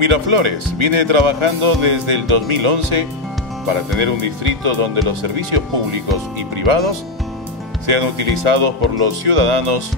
Miraflores viene trabajando desde el 2011 para tener un distrito donde los servicios públicos y privados sean utilizados por los ciudadanos,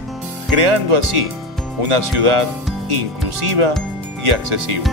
creando así una ciudad inclusiva y accesible.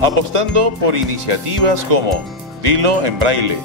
Apostando por iniciativas como Dilo en Braille,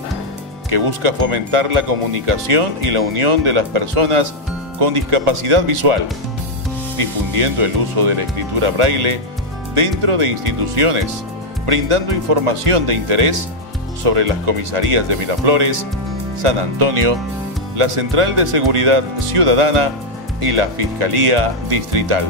que busca fomentar la comunicación y la unión de las personas con discapacidad visual, difundiendo el uso de la escritura braille dentro de instituciones, brindando información de interés sobre las comisarías de Miraflores, San Antonio, la Central de Seguridad Ciudadana y la Fiscalía Distrital.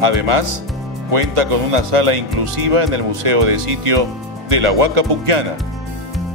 Además, cuenta con una sala inclusiva en el Museo de Sitio de la Huaca Pucana,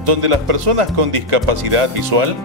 donde las personas con discapacidad visual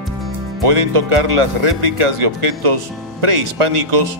pueden tocar las réplicas de objetos prehispánicos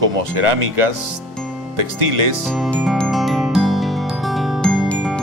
como cerámicas, textiles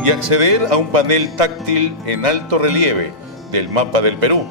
y acceder a un panel táctil en alto relieve del mapa del Perú,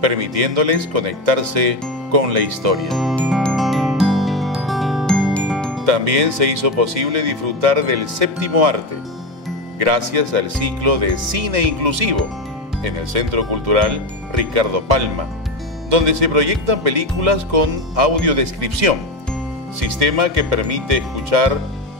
permitiéndoles conectarse con la historia. También se hizo posible disfrutar del séptimo arte, gracias al ciclo de cine inclusivo en el Centro Cultural Ricardo Palma, donde se proyectan películas con audiodescripción, sistema que permite escuchar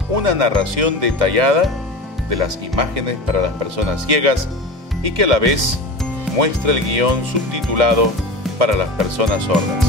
una narración detallada de las imágenes para las personas ciegas y que a la vez muestra el guion subtitulado para las personas sordas.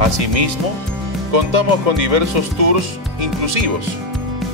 Asimismo, contamos con diversos tours inclusivos,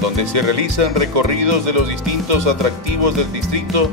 donde se realizan recorridos de los distintos atractivos del distrito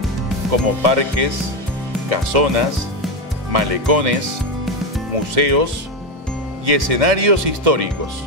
como parques, casonas, malecones, museos y escenarios históricos.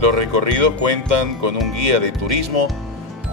Los recorridos cuentan con un guía de turismo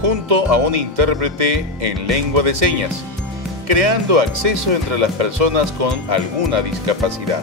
junto a un intérprete en lengua de señas, creando acceso entre las personas con alguna discapacidad.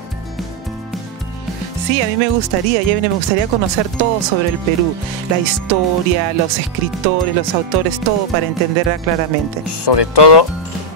Sí, a mí me gustaría, ya me gustaría conocer todo sobre el Perú, la historia, los escritores, los autores, todo para entenderla claramente. Sobre todo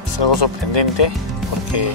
es algo sorprendente porque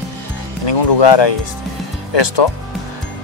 en ningún lugar hay este, esto.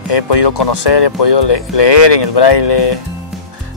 He podido conocer, he podido leer en el braille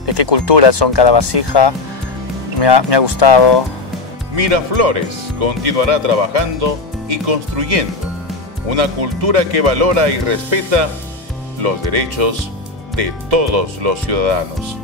de qué culturas son cada vasija. Me ha, me ha gustado. Miraflores continuará trabajando y construyendo una cultura que valora y respeta los derechos de todos los ciudadanos.